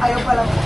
Ayaw pa lang po.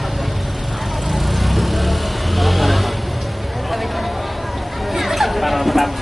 Para matapos.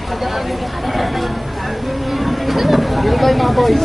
Dito na po. mga boys.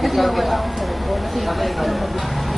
Dito na po.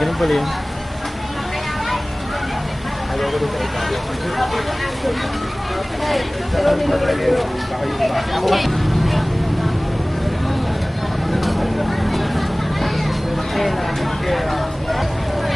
Ganun pala yun.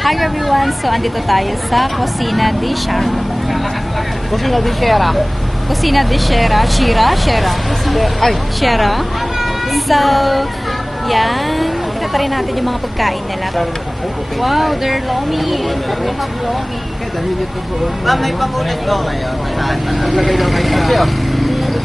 Hi everyone! So, andito tayo sa Cocina di Shara. Kusina di Shera. Cocina di Shera. Shira? Shera? Ay, Shera. So, yan. Tatarin natin yung mga pagkain nila. Wow, they're lomi. We have lomi. Ma'am, may pamulat ko ngayon. Saan na? lagay lang kayo sa...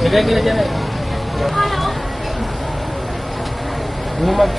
Lagay ko na dyan eh. Yung mag...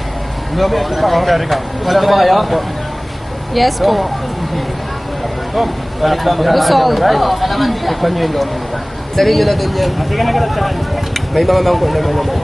Gabi, ito pa ako. Carry ka. Wala ba kayo? Yes po. Tom, balik lang. Busog. Tikman nyo yung lomi nila. Dali nyo na dun yan. May mga mangko naman naman.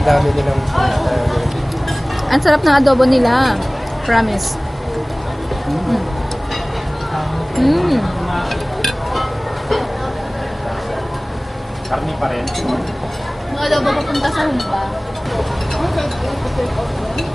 Ang dami nilang... Ang sarap ng adobo nila. Promise. Mm. Karni pa rin. Mga adobo papunta sa humba.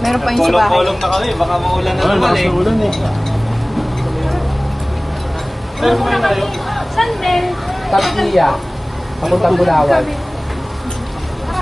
Meron pa yung sa bahay. Kolong-kolong na kami. Baka maulan na naman eh. ulan eh. Kumain tayo. Tapiya. Papuntang Bulawan.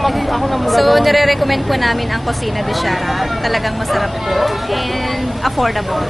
So, nire-recommend po namin ang Cocina de Shara. Talagang masarap po and affordable.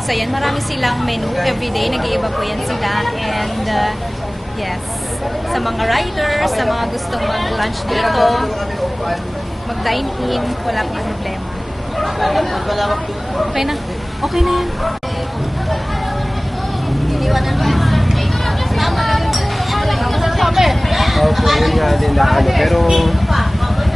So, yan. Marami silang menu. Everyday, nag-iiba po yan sila. And, uh, yes, sa mga riders, sa mga gustong mag-lunch dito, mag-dine in, wala pong problema. Okay na. Okay na yan.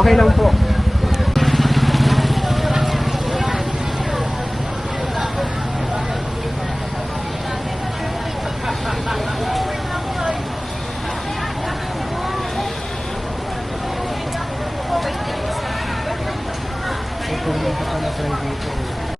Okay lang po. Ito yung kapanasan dito.